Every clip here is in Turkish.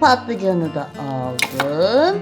Patlıcanı da aldım.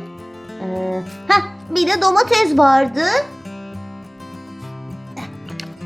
Ee, heh, bir de domates vardı.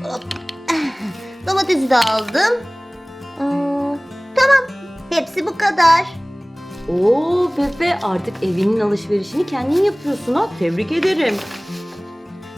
Hop. Domatesi de aldım. Ee, tamam. Hepsi bu kadar. Oo Pepe artık evinin alışverişini kendin yapıyorsun ha. Tebrik ederim.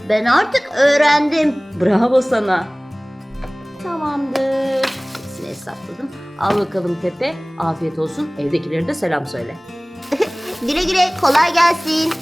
Ben artık öğrendim. Bravo sana. Tamamdır. Hepsini hesapladım. Al bakalım Pepe. Afiyet olsun. Evdekilere de selam söyle. Güle güle kolay gelsin.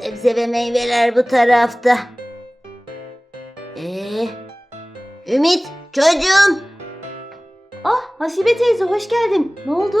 Sebze ve meyveler bu tarafta. Ee, Ümit çocuğum. Ah Hasibe teyze hoş geldin. Ne oldu?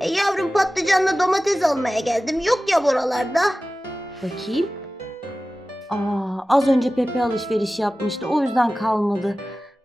E, yavrum patlıcanla domates almaya geldim. Yok ya buralarda. Bakayım. Aa, az önce Pepe alışveriş yapmıştı. O yüzden kalmadı.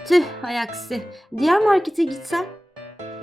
Tüh ayaksi. Diğer markete gitsen.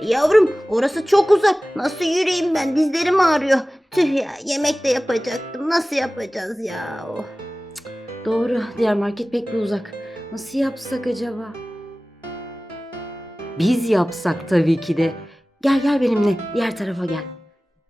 Yavrum orası çok uzak. Nasıl yürüyeyim ben? Dizlerim ağrıyor. Tüh ya yemek de yapacaktım. Nasıl yapacağız ya? Oh. Doğru. Diğer market pek bir uzak. Nasıl yapsak acaba? Biz yapsak tabii ki de. Gel gel benimle. Diğer tarafa gel.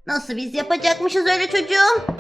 Nasıl biz yapacakmışız öyle çocuğum?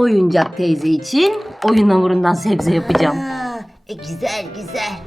Oyuncak teyze için oyun hamurundan sebze yapacağım. Aa, e, güzel güzel.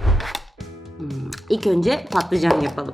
Hmm, İlk önce patlıcan yapalım.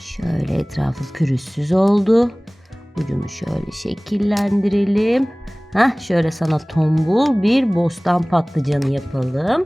Şöyle etrafı pürüzsüz oldu. Ucunu şöyle şekillendirelim. Hah şöyle sana tombul bir bostan patlıcanı yapalım.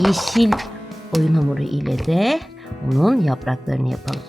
Yeşil oyun hamuru ile de onun yapraklarını yapalım.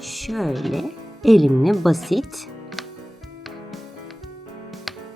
Şöyle elimle basit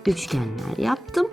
üçgenler yaptım.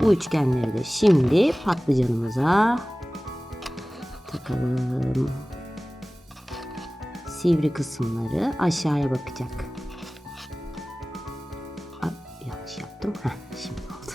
Bu üçgenleri de şimdi patlıcanımıza takalım. Sivri kısımları aşağıya bakacak. Yaptım. Heh, şimdi oldu.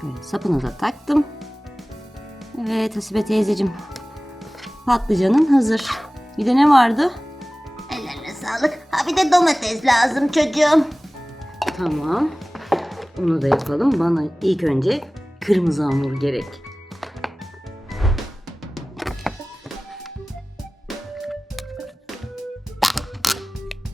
Şöyle sapını da taktım. Evet Hasibe teyzeciğim. Patlıcanın hazır. Bir de ne vardı? Ellerine sağlık. Ha bir de domates lazım çocuğum. Tamam. Onu da yapalım. Bana ilk önce kırmızı hamur gerek.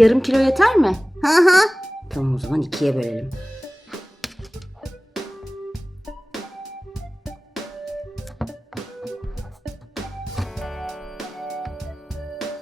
Yarım kilo yeter mi? Hı hı. Tamam o zaman ikiye bölelim.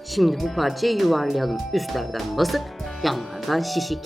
Şimdi bu parçayı yuvarlayalım. Üstlerden basık, yanlardan şişik.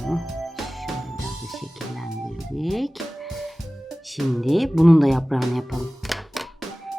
Tamam. Şekillendirdik. Şimdi bunun da yaprağını yapalım.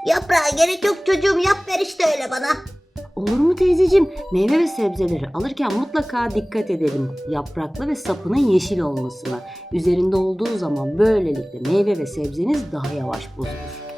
Yaprağa gerek yok çocuğum. Yap ver işte öyle bana. Olur mu teyzeciğim? Meyve ve sebzeleri alırken mutlaka dikkat edelim. Yapraklı ve sapının yeşil olmasına. Üzerinde olduğu zaman böylelikle meyve ve sebzeniz daha yavaş bozulur.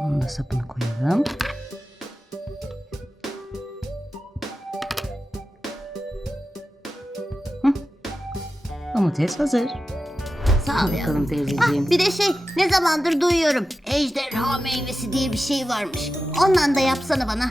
Onun da sapını koyalım. Hı. Domates hazır. Sağ ol yavrum. teyzeciğim. Ah, bir de şey ne zamandır duyuyorum. Ejderha meyvesi diye bir şey varmış. Ondan da yapsana bana.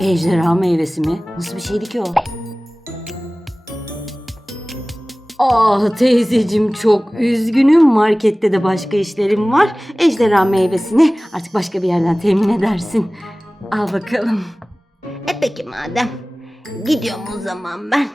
Ejderha meyvesi mi? Nasıl bir şeydi ki o? Ah teyzeciğim çok üzgünüm. Markette de başka işlerim var. Ejderha meyvesini artık başka bir yerden temin edersin. Al bakalım. E peki madem. Gidiyorum o zaman ben.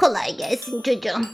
Kolay gelsin çocuğum.